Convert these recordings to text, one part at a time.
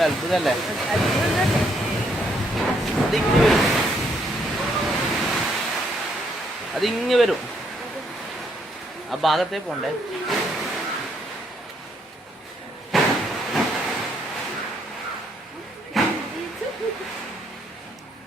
ഒരു അത്ഭുതമല്ലേ. അതിങ്ങ് വരും. അതിങ്ങ് വരും. ആ ഭാഗത്തേ പോണ്ടേ?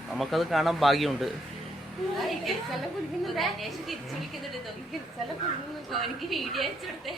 നമുക്കത് കാണാൻ ഭാഗ്യമുണ്ട്. എനിക്ക് വീഡിയോ അയച്ചു കൊടുത്തേ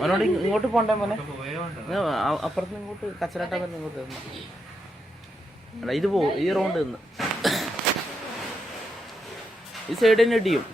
അവനോട് ഇങ്ങ- ഇങ്ങോട്ട് പോണ്ടേ മോനെ? അപ്പുറത്ത് ഇങ്ങോട്ട് കച്ചറട്ടാ തന്നെ ഇങ്ങോട്ട് എടാ ഇത് പോ ഈ റൗണ്ട് നിന്ന്. ഈ സൈഡ് തന്നെ ഇടിയും.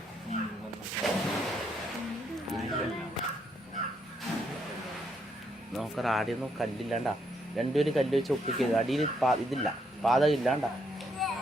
നോക്കറ ആടിയൊന്നും കല്ലില്ലാണ്ടാ. രണ്ടുപേര് കല്ല് വെച്ച് ഒപ്പിക്കുക അടിയിൽ ഇതില്ല. പാതകം ഇല്ലാണ്ടാ.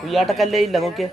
കുയ്യാട്ടക്കല്ലേ ഇല്ല നോക്കിയേ.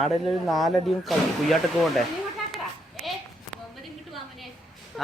ആടെ ഒരു നാലടിയും കുയ്യാട്ടൊക്കെ പോണ്ടേ?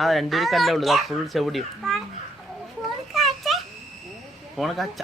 ആ രണ്ടൊരു കല്ലേ ഉള്ളു. ഫുൾ ചെവിടിയും ഫോണ് കച്ച.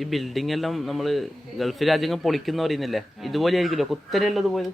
ഈ ബിൽഡിംഗ് എല്ലാം നമ്മൾ ഗൾഫ് രാജ്യങ്ങൾ പൊളിക്കുന്ന പറയുന്നില്ലേ ഇതുപോലെ ആയിരിക്കുമല്ലോ കുത്തനെയല്ലോ ഇത് പോയത്.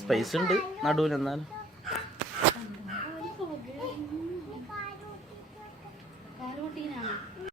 സ്പേസ് ഉണ്ട് നടുവിൽ എന്നാലും.